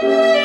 Música